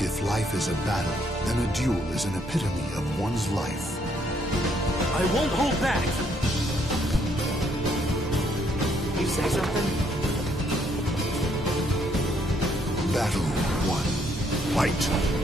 If life is a battle, then a duel is an epitome of one's life. I won't hold back. You say something? Battle one. Fight.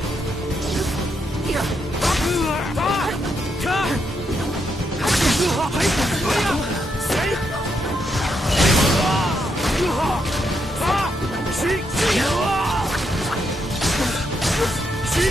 This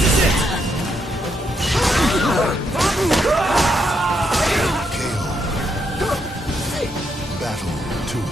is it! Battle two.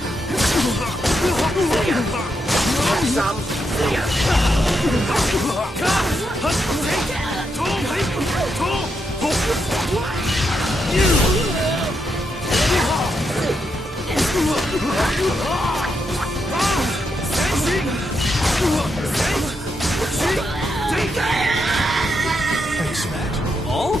Oh?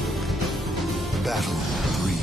Battle three.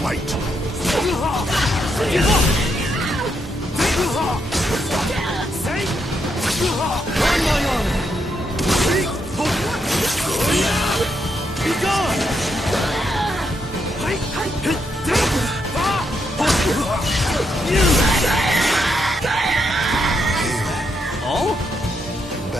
Fight.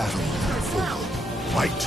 Battle. Fight.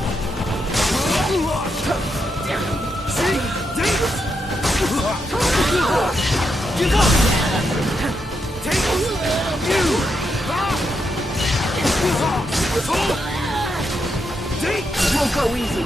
Give up! Take you! Take! Won't go easy.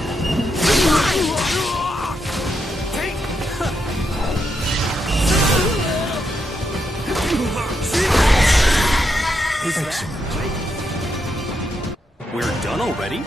Take! Excellent. We're done already?